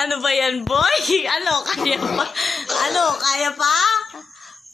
ano ba yan, boy? Ano, kaya pa? Ano, kaya pa?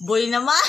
Boy naman.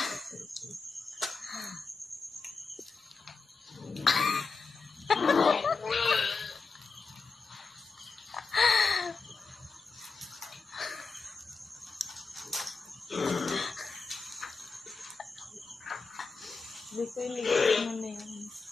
Ko iligay mo na yan.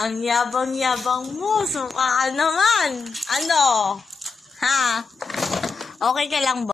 Ang yabang-yabang mo. Suka ka naman. Ano? Ha? Okay ka lang ba?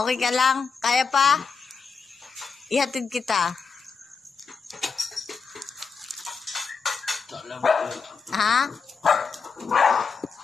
Okay ka lang? Kaya pa? Ihatid kita. Ha?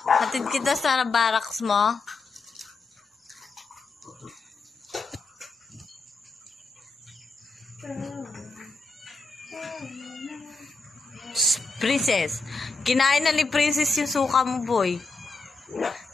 Hatid kita sa barracks mo? Princess, kinain na ni Princess yung suka mo, boy.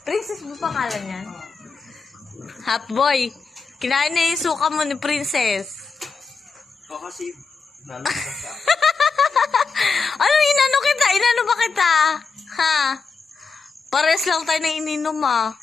Princess ba pangalan yan? Hot boy, kinain na yung suka mo ni Princess. O kasi, nalo na sa Ano, inano kita? Inano ba kita? Ha? Pares lang tayo na ininom, ah.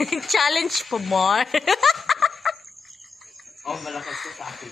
Challenge pa, more. Oh, malakas to sa akin.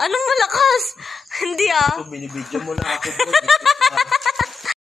Anong malakas? Hindi, ah. Kung binibidyo mo na ako.